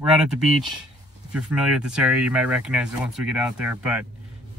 We're out at the beach. If you're familiar with this area, you might recognize it once we get out there, but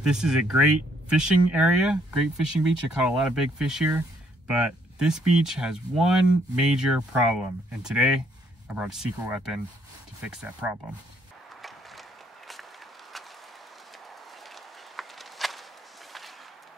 this is a great fishing area, great fishing beach. I caught a lot of big fish here, but this beach has one major problem. And today I brought a secret weapon to fix that problem.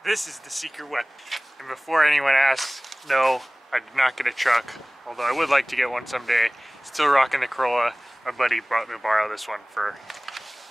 This is the secret weapon. And before anyone asks, no, I did not get a truck, although I would like to get one someday. Still rocking the Corolla. My buddy brought me borrow this one for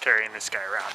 carrying this guy around.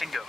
and go.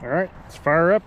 All right, let's fire up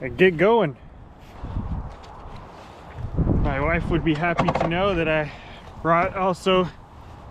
and get going. My wife would be happy to know that I brought also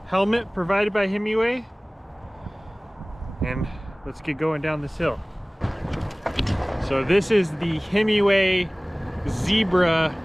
helmet provided by Himiway. And let's get going down this hill. So this is the Himiway Zebra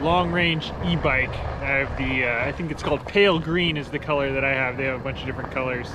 long range e-bike. I have the, uh, I think it's called pale green is the color that I have. They have a bunch of different colors.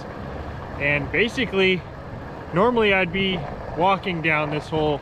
And basically, normally I'd be walking down this whole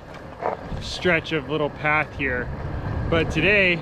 stretch of little path here. But today,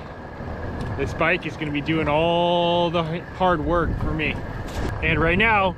this bike is gonna be doing all the hard work for me. And right now,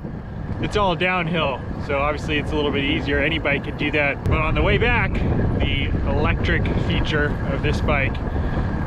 it's all downhill. So obviously it's a little bit easier. Any bike could do that. But on the way back, the electric feature of this bike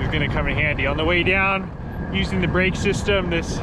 is gonna come in handy. On the way down, using the brake system, this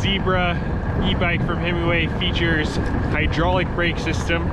Zebra e-bike from Himiway features hydraulic brake system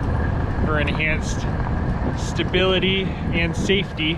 for enhanced stability and safety.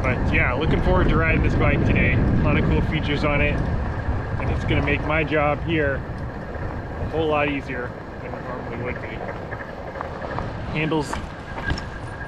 But yeah, looking forward to riding this bike today. A lot of cool features on it. And it's gonna make my job here a whole lot easier than it normally would be. Handles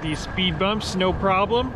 these speed bumps, no problem.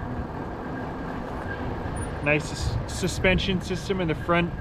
Nice suspension system in the front.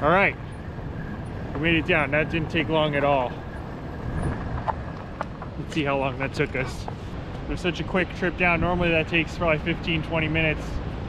All right, we made it down. That didn't take long at all. See how long that took us. It was such a quick trip down. Normally that takes probably 15, 20 minutes.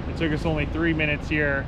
It took us only three minutes here.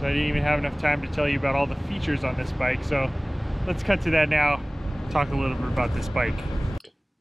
So I didn't even have enough time to tell you about all the features on this bike. So let's cut to that now, talk a little bit about this bike.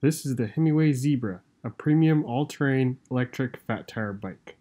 This is the Himiway Zebra, a premium all-terrain electric fat tire bike.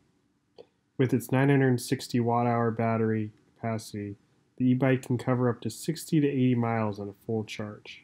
With its 960 watt hour battery capacity, the e-bike can cover up to 60 to 80 miles on a full charge.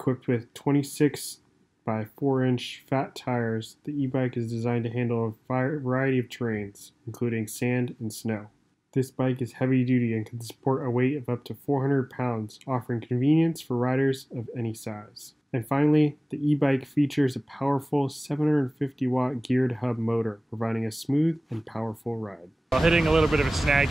Equipped with 26 by 4 inch fat tires, the e-bike is designed to handle a variety of terrains, including sand and snow. This bike is heavy duty and can support a weight of up to 400 pounds, offering convenience for riders of any size. And finally, the e-bike features a powerful 750 watt geared hub motor, providing a smooth and powerful ride. Well, hitting a little bit of a snag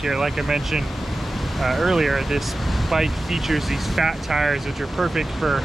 here, like I mentioned uh, earlier, this bike features these fat tires, which are perfect for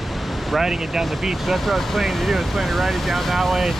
riding it down the beach. So that's what I was planning to do. I was planning to ride it down that way,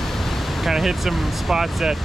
kind of hit some spots that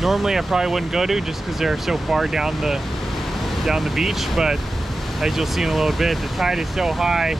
normally I probably wouldn't go to just because they're so far down the down the beach. But as you'll see in a little bit, the tide is so high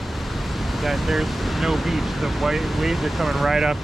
that there's no beach. The waves are coming right up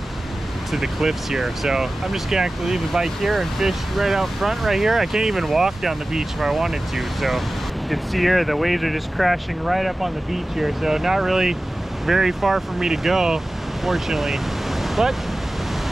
to the cliffs here. So I'm just gonna actually leave the bike here and fish right out front right here. I can't even walk down the beach if I wanted to. So you can see here, the waves are just crashing right up on the beach here. So not really very far for me to go, fortunately. But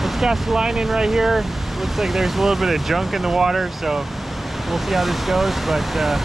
let's cast the line in right here. Looks like there's a little bit of junk in the water, so we'll see how this goes. But uh,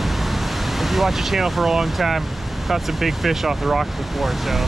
if you watch the channel for a long time, caught some big fish off the rocks before, so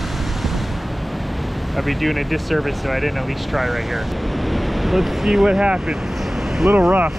I'd be doing a disservice if I didn't at least try right here. Let's see what happens. A little rough,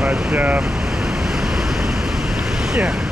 but um, yeah.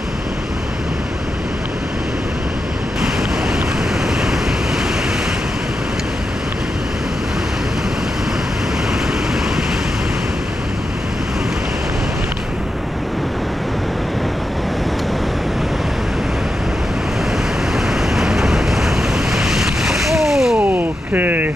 Okay,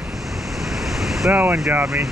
that one got me.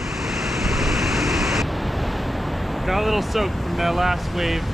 Got a little soaked from that last wave,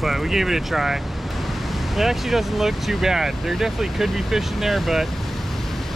but we gave it a try. It actually doesn't look too bad. There definitely could be fish in there, but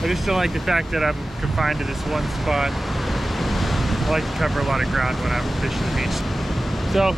I just don't like the fact that I'm confined to this one spot. I like to cover a lot of ground when I'm fishing the beach. So,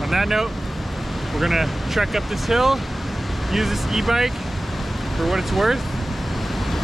on that note, we're gonna trek up this hill, use this e-bike for what it's worth,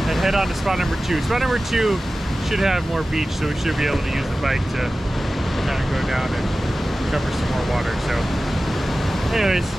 and head on to spot number two. Spot number two should have more beach, so we should be able to use the bike to kind of go down and cover some more water. So, anyways,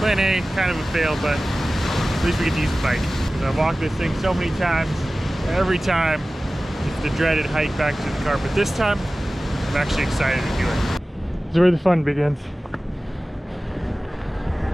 plan A, kind of a fail, but at least we get to use the bike. I've walked this thing so many times, every time it's the dreaded hike back to the car, but this time I'm actually excited to do it. This is where the fun begins.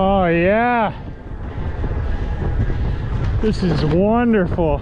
Oh yeah! This is wonderful.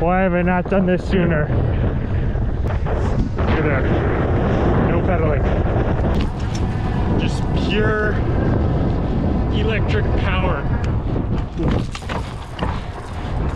Why have I not done this sooner? Look at that. No pedaling. Just pure electric power.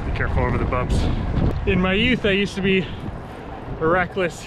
Be careful over the bumps. In my youth, I used to be a reckless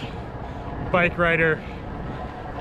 bike rider,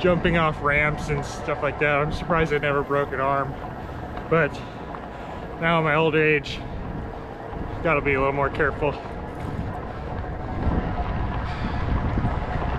jumping off ramps and stuff like that. I'm surprised I never broke an arm. But now in my old age, gotta be a little more careful.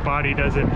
Body doesn't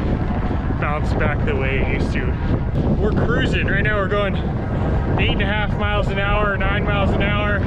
bounce back the way it used to. We're cruising. Right now we're going eight and a half miles an hour, nine miles an hour.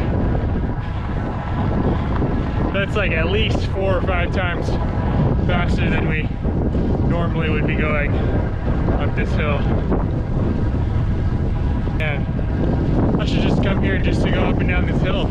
That's like at least four or five times faster than we normally would be going up this hill. And I should just come here just to go up and down this hill.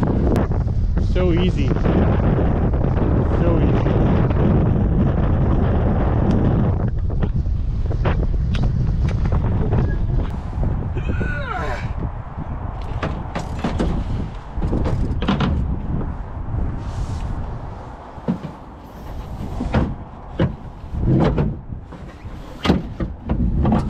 So easy. So easy.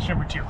On number two.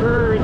birds.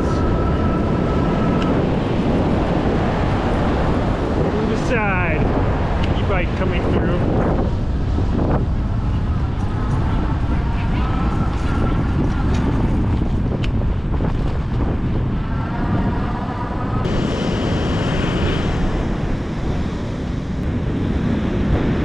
To the E-bike coming through.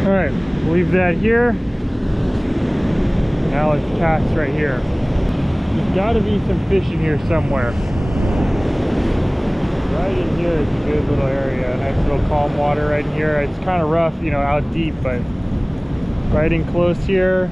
All right, leave that here. Now let's pass right here. There's got to be some fish in here somewhere. Right in here is a good little area. Little calm water right in here. It's kind of rough, you know, out deep, but right in close here,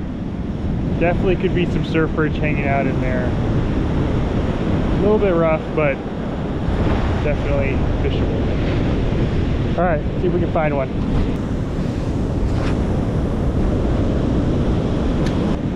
definitely could be some surfers hanging out in there. A little bit rough, but definitely fishable. All right, see if we can find one.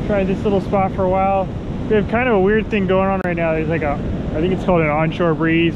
Tried this little spot for a while. We have kind of a weird thing going on right now. There's like a, I think it's called an onshore breeze,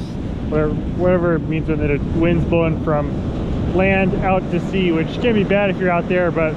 whatever, whatever it means when the wind's blowing from land out to sea, which can be bad if you're out there, but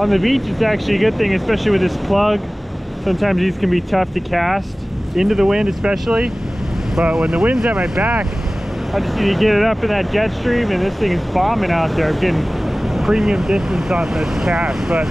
on the beach it's actually a good thing, especially with this plug. Sometimes these can be tough to cast into the wind especially, but when the wind's at my back, I just need to get it up in that jet stream and this thing is bombing out there. I'm getting premium distance on this cast, but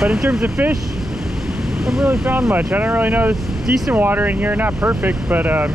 but in terms of fish, I haven't really found much. I don't really know. There's decent water in here, not perfect, but um,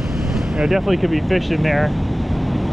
you know, definitely could be fish in there.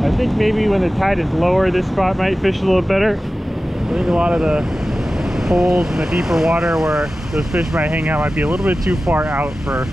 I think maybe when the tide is lower, this spot might fish a little better. I think a lot of the holes in the deeper water where those fish might hang out might be a little bit too far out for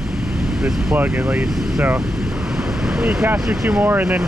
this plug at least. So maybe cast or two more and then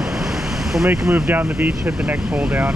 we'll make a move down the beach, hit the next hole down.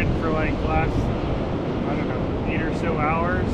ocean for like last, I don't know, eight or so hours.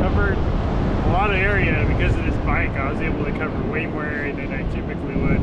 Covered a lot of area because of this bike. I was able to cover way more area than I typically would.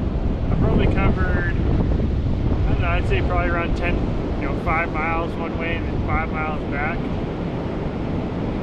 I probably covered, I don't know, I'd say probably around 10, you know, five miles one way and then five miles back.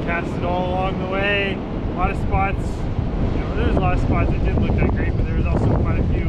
Cast it all along the way. A lot of spots, you know, there's a lot of spots that didn't look that great, but there was also quite a few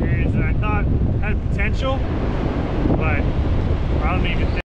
areas that I thought had potential, but I don't even think.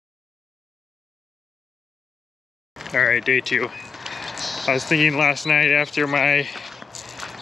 All right, day two. I was thinking last night after my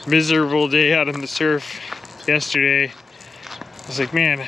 miserable day out on the surf yesterday, I was like, man,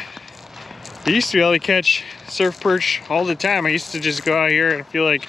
I used to be able to catch surf perch all the time. I used to just go out here and feel like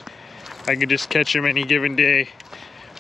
I could just catch them any given day.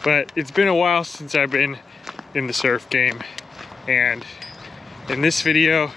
But it's been a while since I've been in the surf game. And in this video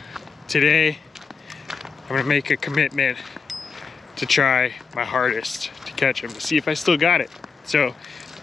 today, I'm gonna make a commitment to try my hardest catch them, to see if I still got it. So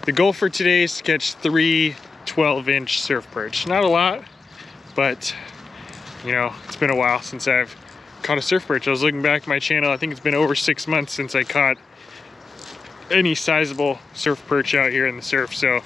the goal for today is to catch three 12 inch surf perch. Not a lot, but you know, it's been a while since I've caught a surf perch. I was looking back at my channel, I think it's been over six months since I caught any sizable surf perch out here in the surf. So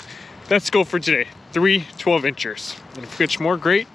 that's the goal for today, three 12 inchers. And if we catch more, great.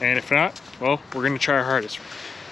And if not, well, we're gonna try our hardest.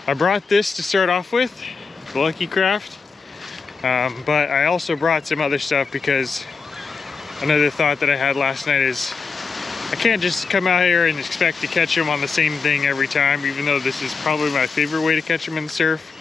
I brought this to start off with, the Lucky Craft. Um, but I also brought some other stuff because another thought that I had last night is I can't just come out here and expect to catch them on the same thing every time, even though this is probably my favorite way to catch them in the surf.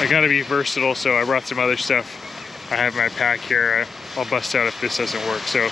I gotta be versatile, so I brought some other stuff. I have my pack here. I'll bust out if this doesn't work. So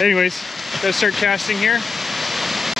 anyways, let's start casting here.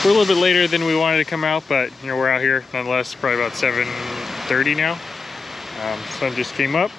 We're a little bit later than we wanted to come out, but you know, we're out here nonetheless, probably about 7.30 now. Um, sun just came up.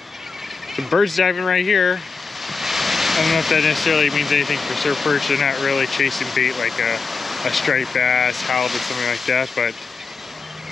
The birds diving right here. I don't know if that necessarily means anything for surf perch. They're not really chasing bait like a, a striped bass, halibut, something like that, but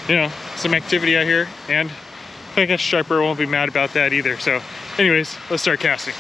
you know, some activity out here. And I catch striper, won't be mad about that either. So anyways, let's start casting.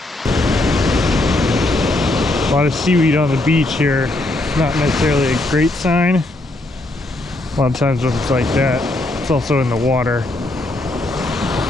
A lot of seaweed on the beach here not necessarily a great sign. A lot of times when it's like that, it's also in the water.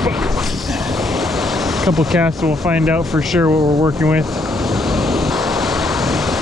But a couple casts we'll find out for sure what we're working with.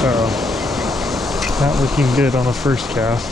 Uh oh Not looking good on the first cast.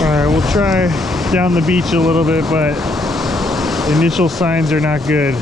Alright, we'll try down the beach a little bit, but initial signs are not good.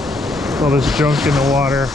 All this junk in the water.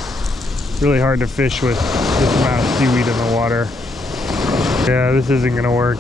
Really hard to fish with this amount of seaweed in the water. Yeah, this isn't gonna work.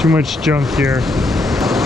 Too much junk here.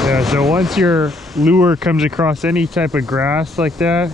Yeah, so once your lure comes across any type of grass like that,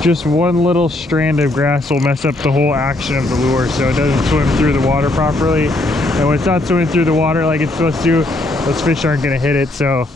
just one little strand of grass will mess up the whole action of the lure so it doesn't swim through the water properly. And when it's not swimming through the water like it's supposed to, those fish aren't gonna hit it. So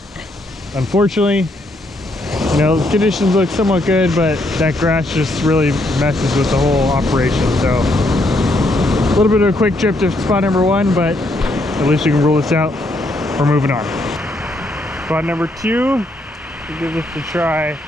unfortunately you know conditions look somewhat good but that grass just really messes with the whole operation so a little bit of a quick trip to spot number one but at least we can rule this out. We're moving on. Spot number two we'll give this a try.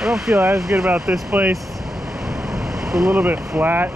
I don't feel as good about this place. It's a little bit flat.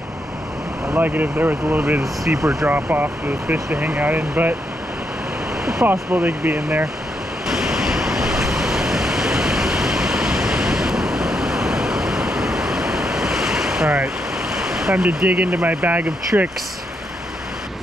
I'd like it if there was a little bit of steeper drop off for the fish to hang out in but it's possible they could be in there. All right, time to dig into my bag of tricks.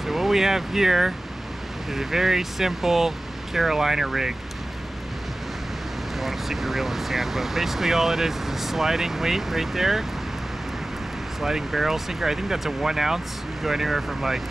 So what we have here is a very simple Carolina rig. I don't want to stick a reel in sand, but basically all it is is a sliding weight right there. Sliding barrel sinker. I think that's a one ounce. You can go anywhere from like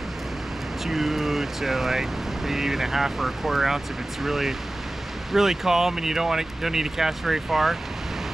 two to like maybe even a half or a quarter ounce if it's really, really calm and you don't want to, don't need to cast very far.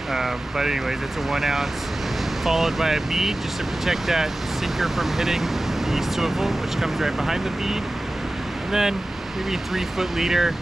Um, but anyways, it's a one ounce followed by a bead just to protect that sinker from hitting the swivel, which comes right behind the bead. And then maybe three foot leader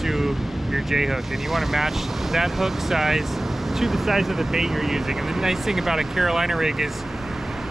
to your J hook. And you want to match that hook size to the size of the bait you're using. And the nice thing about a Carolina rig is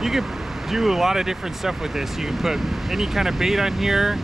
you can do a lot of different stuff with this. You can put any kind of bait on here.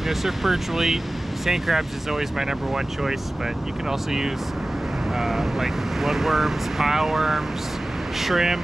You know, surf perch eat. Sand crabs is always my number one choice, but you can also use uh, like bloodworms, pile worms, shrimp,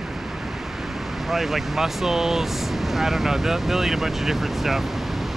probably like mussels. I don't know. They'll, they'll eat a bunch of different stuff,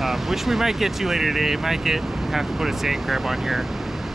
um, which we might get to later today. Might get have to put a sand crab on here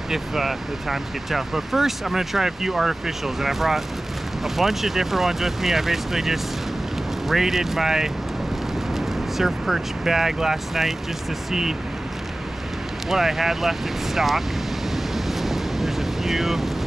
if uh, the times get tough. But first, I'm gonna try a few artificials, and I brought a bunch of different ones with me. I basically just raided my surf perch bag last night just to see what I had left in stock. There's a few.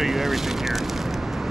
Show you everything here.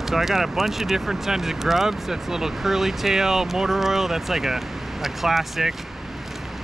So I got a bunch of different kinds of grubs. That's a little curly tail, motor oil. That's like a, a classic.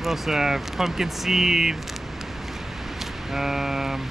We also have pumpkin seed. Um,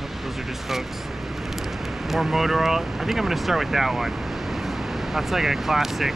oh, those are just hooks. More motor oil. I think I'm gonna start with that one. That's like a classic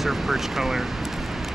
surf perch color.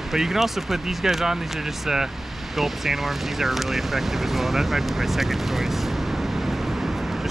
But you can also put these guys on. These are just uh, gulp sandworms. These are really effective as well. That might be my second choice.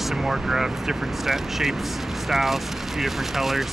Just some more grubs, different st shapes, styles, a few different colors.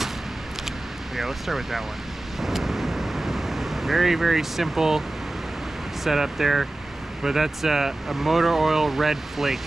But yeah, let's start with that one. Very, very simple setup there. But that's a, a motor oil red flake.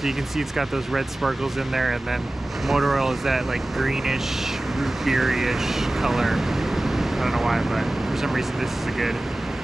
So you can see it's got those red sparkles in there and then motor oil is that like greenish, root beer-ish color. I don't know why, but for some reason this is a good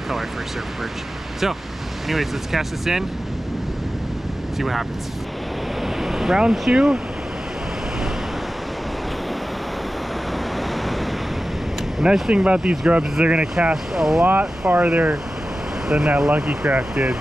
color for a surf perch. So, anyways, let's cast this in, see what happens. Round two. The nice thing about these grubs is they're gonna cast a lot farther than that Lucky Craft did.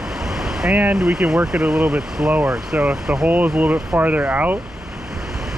And we can work it a little bit slower. So if the hole is a little bit farther out,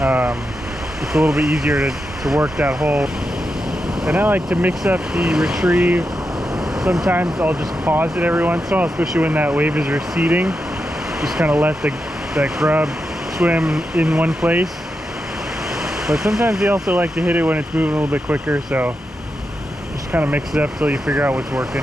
um, it's a little bit easier to, to work that hole. And I like to mix up the retrieve. Sometimes I'll just pause it every once in a while, especially when that wave is receding. Just kind of let the, that grub swim in one place. But sometimes they also like to hit it when it's moving a little bit quicker, so just kind of mix it up until you figure out what's working.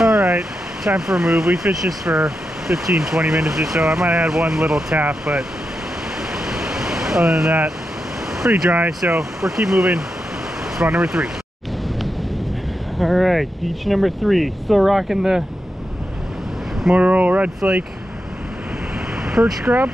All right, time for a move. We fished this for 15, 20 minutes or so. I might have had one little tap, but other than that, pretty dry. So we're keep moving. Spot number three. All right, beach number three. Still rocking the motor oil red flake perch grub.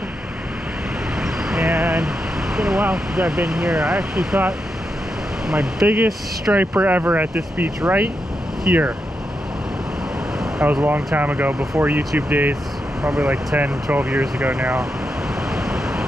And it's been a while since I've been here. I actually caught my biggest striper ever at this beach right here. That was a long time ago, before YouTube days, probably like 10, 12 years ago now.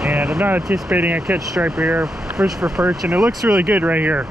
And I'm not anticipating I catch striper here, fish for perch, and it looks really good right here.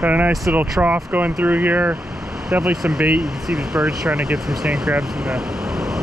Got a nice little trough going through here. Definitely some bait. You can see these birds trying to get some sand crabs in the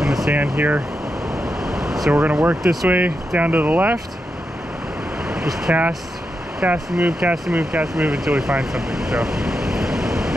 in the sand here. So we're gonna work this way down to the left. Just cast, cast and move, cast and move, cast and move until we find something. So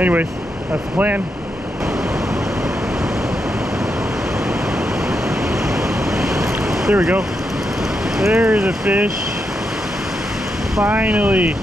anyways, that's the plan. There we go. There's a fish. Finally.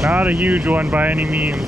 Not a huge one by any means.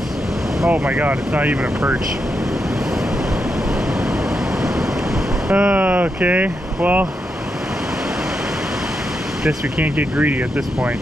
Oh my god, it's not even a perch. Uh, Oh, okay, well, guess we can't get greedy at this point.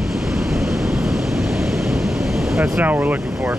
That's not what we're looking for.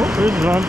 Oh, there's one.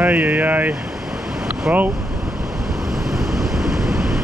Ay, ay, ay. Well,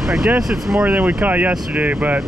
I guess it's more than we caught yesterday, but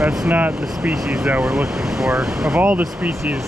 that's not the species that we're looking for. Of all the species,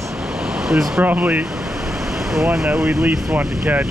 this is probably the one that we least want to catch.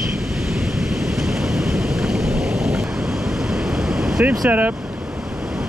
Same setup,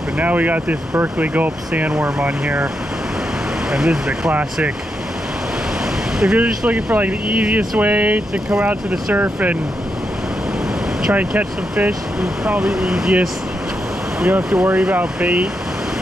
but now we got this Berkley Gulp sandworm on here. And this is a classic. If you're just looking for like the easiest way to come out to the surf and try and catch some fish, is probably easiest. You don't have to worry about bait,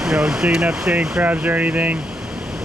you know, digging up sand crabs or anything.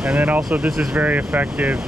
And then also this is very effective.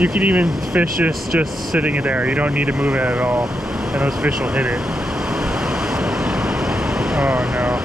You can even fish this just sitting there. You don't need to move it at all. And those fish will hit it. Oh no.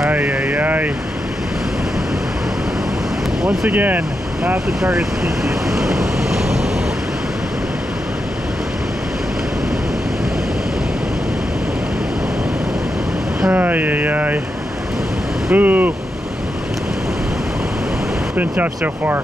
Ay, ay, ay. Once again, not the target species. Ay, ay, ay. Ooh. Been tough so far.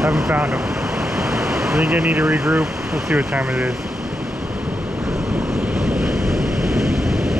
Haven't found them. I think I need to regroup. Let's see what time it is.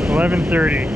11.30.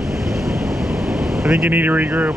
I think I need to regroup,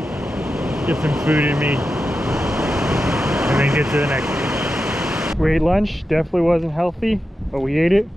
get some food in me, and then get to the next beach. We ate lunch, definitely wasn't healthy, but we ate it.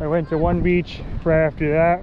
I went to one beach right after that,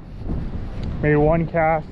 made one cast.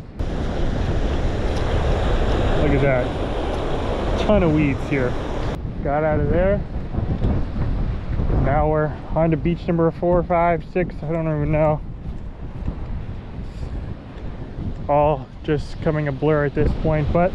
Look at that, ton of weeds here. Got out of there. Now we're on to beach number four, five, six, I don't even know. all just coming a blur at this point, but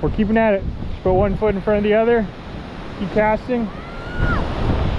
we're keeping at it. Just put one foot in front of the other, keep casting,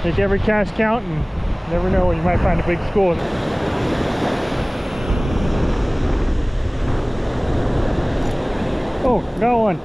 make every cast count, and never know when you might find a big school. Oh, got one.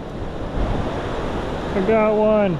I got one.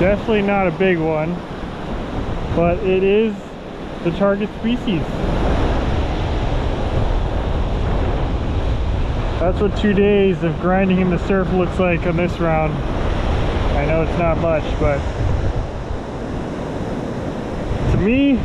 Definitely not a big one, but it is the target species. That's what two days of grinding in the surf looks like on this round. I know it's not much, but to me,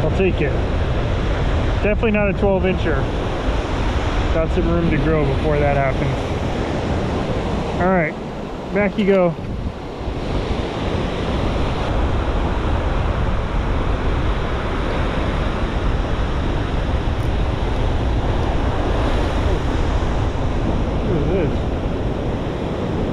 I'll take it. Definitely not a 12 incher. Got some room to grow before that happens. All right, back you go.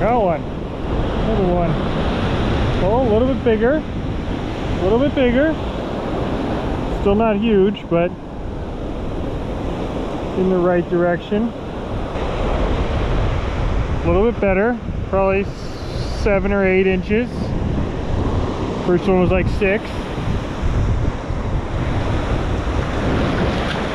Got one. Another one. Oh, a little bit bigger. A little bit bigger. Still not huge, but in the right direction. A little bit better. Probably seven or eight inches. First one was like six.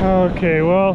Okay, well,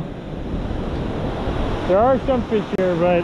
there are some fish here, but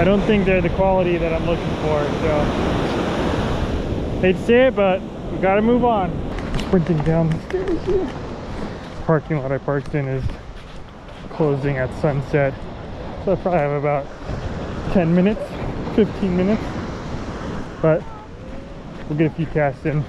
I don't think they're the quality that I'm looking for, so to say it, but we gotta move on. Sprinting down the stairs here. Parking lot I parked in is closing at sunset, so I probably have about 10 minutes, 15 minutes, but we'll get a few casts in,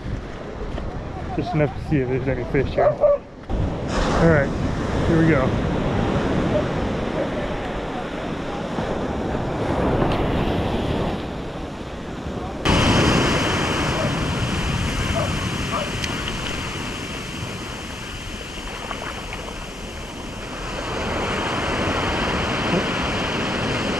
just enough to see if there's any fish here. All right, here we go.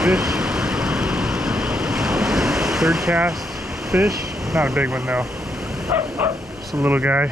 Fish. Third cast fish. Not a big one though. Just a little guy.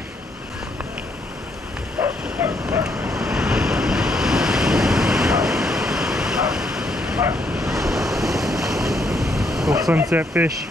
Little sunset fish.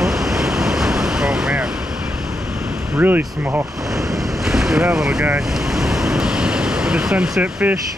Oh, oh man. Really small. Look at that little guy. The sunset fish.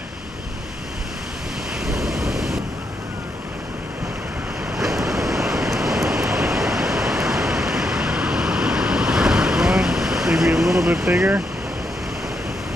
One, maybe a little bit bigger.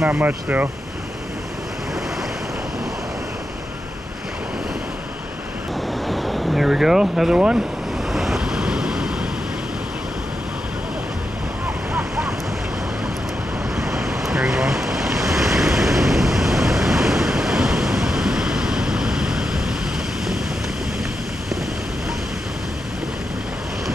Not much though. There we go, another one.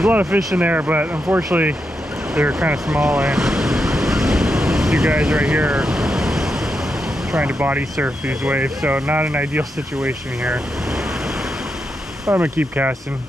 There's a lot of fish in there, but unfortunately, they're kind of small, and you guys right here are trying to body surf these waves, so not an ideal situation here. But I'm gonna keep casting.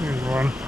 Here's one.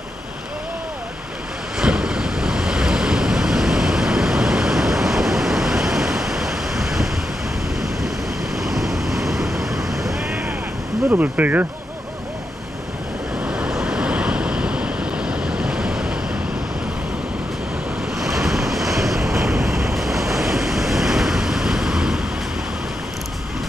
little bit bigger.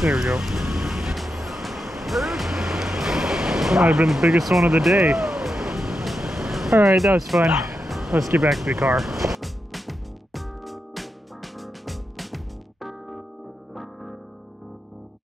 There we go. That might have been the biggest one of the day. All right, that was fun. Let's get back to the car.